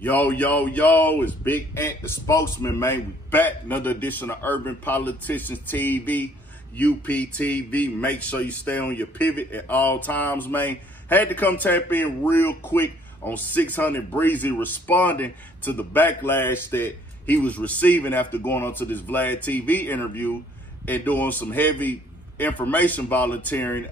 Yo, yo, yo, it's Big Ant, the spokesman, man. We back. Another edition of Urban Politicians TV, UPTV. Make sure you stay on your pivot at all times, man. Had to come tap in real quick on 600 Breezy responding to the backlash that he was receiving after going onto this Vlad TV interview and doing some heavy information volunteering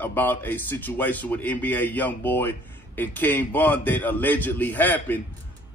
about a situation with NBA YoungBoy and King Von that allegedly happened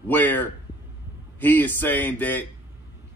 where he is saying that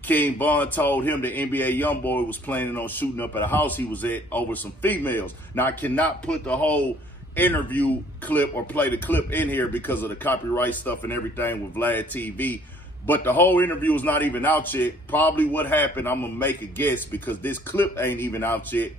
King Von told him the NBA YoungBoy was planning on shooting up at a house he was at over some females. Now, I cannot put the whole interview clip or play the clip in here because of the copyright stuff and everything with Vlad TV. But the whole interview is not even out yet. Probably what happened, I'm going to make a guess because this clip ain't even out yet.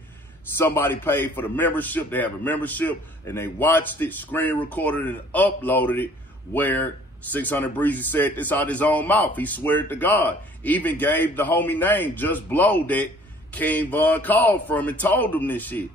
Somebody paid for the membership. They have a membership and they watched it, screen recorded and uploaded it where 600 Breezy said this out his own mouth. He swear to God. Even gave the homie name, Just Blow, that King Von called from and told him this shit.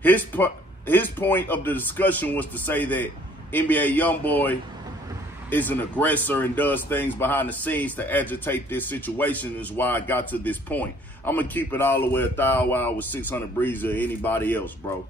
His, his point of the discussion was to say that NBA Youngboy is an aggressor and does things behind the scenes to agitate this situation is why I got to this point. I'm going to keep it all the way a thousand while with 600 Breezy or anybody else, bro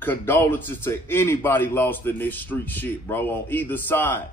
condolences to anybody lost in this street shit, bro, on either side.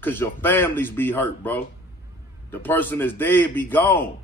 Cause your families be hurt, bro. The person that's dead be gone.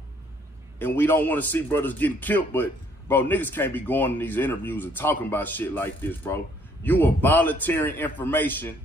And we don't want to see brothers getting killed, but bro, niggas can't be going in these interviews and talking about shit like this, bro. You are volunteering information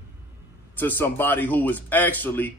to somebody who is actually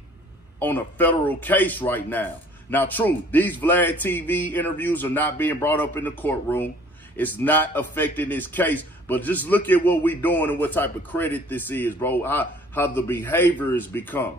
on a federal case right now. Now, true, these Vlad TV interviews are not being brought up in the courtroom. It's not affecting this case. But just look at what we're doing and what type of credit this is, bro. How how the behavior has become.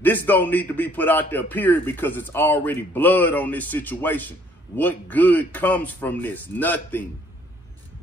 This don't need to be put out there, period, because it's already blood on this situation. What good comes from this? Nothing.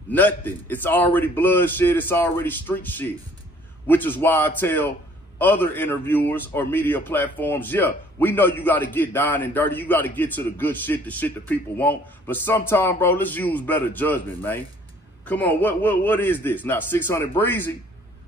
Nothing. It's already bloodshed. It's already street shit. Which is why I tell other interviewers or media platforms, yeah, we know you got to get down and dirty. You got to get to the good shit, the shit that people want. But sometime, bro, let's use better judgment, man. Come on, what what what is this? Not 600 Breezy,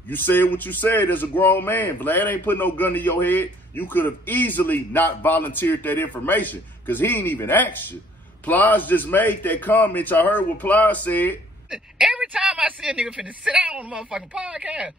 you said what you said as a grown man. Vlad ain't put no gun to your head. You could have easily not volunteered that information because he ain't even asked you. Plies just made that comment. I heard what Plies said. Every time I see a nigga finna sit down on a motherfucking podcast,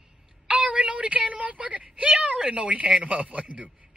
already know what he came to motherfucker. He already know what he came to motherfucking do.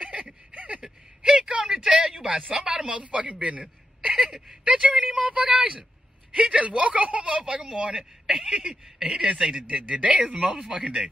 he come to tell you about somebody motherfucking business that you ain't even motherfucking. He just woke up one motherfucking morning and he, and he just say the, the, the, day is the motherfucking day.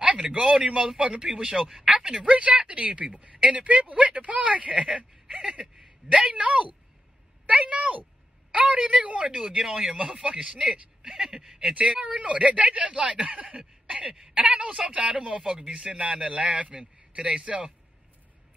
I'm finna go on these motherfucking people show. I'm finna reach out to these people. And the people with the podcast, they know. They know. All these niggas want to do is get on here, motherfucking snitch, and tell. I already know. They, they just like, and I know sometimes them motherfuckers be sitting down there laughing to themselves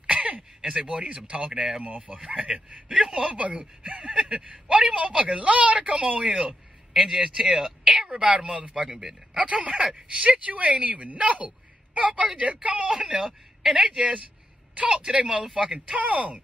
and say, boy, these some talking ass motherfuckers right here. These motherfuckers, why these motherfuckers love to come on here and just tell everybody motherfucking business. I'm talking about shit you ain't even know. Motherfuckers just come on there and they just talk to their motherfucking tongue.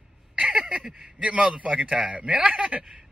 Get motherfucking tired, man.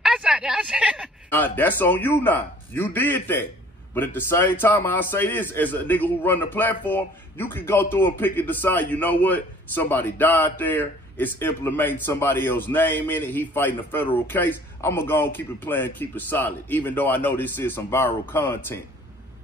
I said, I said. Uh, that's on you now. You did that. But at the same time, I say this, as a nigga who run the platform, you can go through and pick and decide, you know what? Somebody died there. It's implementing somebody else's name in it. He fighting a federal case. I'm going to go and keep it playing, keep it solid. Even though I know this is some viral content.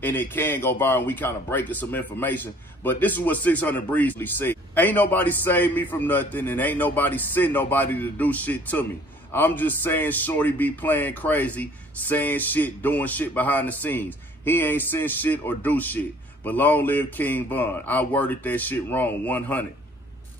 And it can go viral we kind of breaking some information. But this is what 600 Breezy said. Ain't nobody saved me from nothing and ain't nobody sent nobody to do shit to me. I'm just saying Shorty be playing crazy, saying shit, doing shit behind the scenes. He ain't send shit or do shit. But long live King Von. I worded that shit wrong, 100.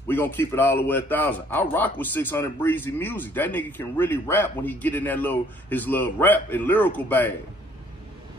We gonna keep it all the way a thousand. I rock with 600 Breezy music. That nigga can really rap when he get in that little, his little rap and lyrical bag.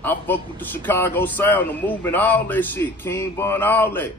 I fuck with the Chicago sound, the movement, all that shit. King Von, all that.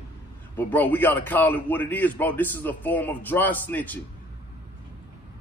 But bro, we gotta call it what it is, bro. This is a form of dry snitching.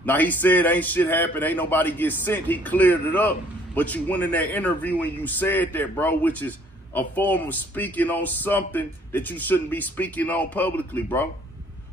Now he said ain't shit happened, ain't nobody get sent. He cleared it up. But you went in that interview and you said that, bro, which is a form of speaking on something that you shouldn't be speaking on publicly, bro.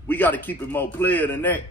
We got to keep it more clear than that.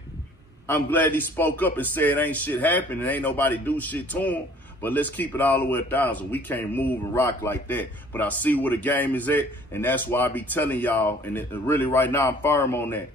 I'm glad he spoke up and said ain't shit happened and ain't nobody do shit to him. But let's keep it all the way a thousand. We can't move and rock like that. But I see where the game is at, and that's why I be telling y'all, and it, really right now I'm firm on that.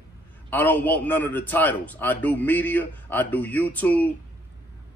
I don't want none of the titles. I do media, I do YouTube,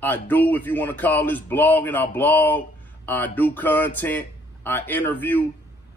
I do, if you want to call this blogging, I blog, I do content, I interview,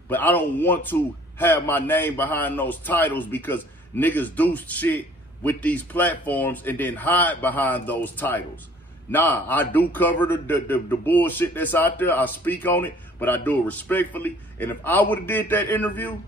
but I don't want to have my name behind those titles because niggas do shit with these platforms and then hide behind those titles. Nah, I do cover the, the, the, the bullshit that's out there. I speak on it, but I do it respectfully. And if I would have did that interview,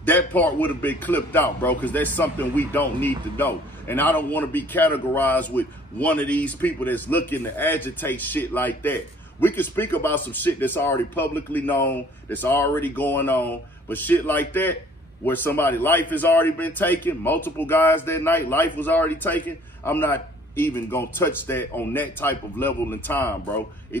that part would have been clipped out, bro, because that's something we don't need to know. And I don't want to be categorized with one of these people that's looking to agitate shit like that. We can speak about some shit that's already publicly known, that's already going on, but shit like that, where somebody life has already been taken, multiple guys that night, life was already taken. I'm not even gonna touch that on that type of level and time, bro. It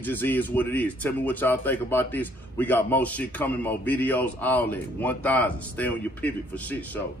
just is what it is. Tell me what y'all think about this. We got more shit coming, more videos, all that. 1000. Stay on your pivot for shit show.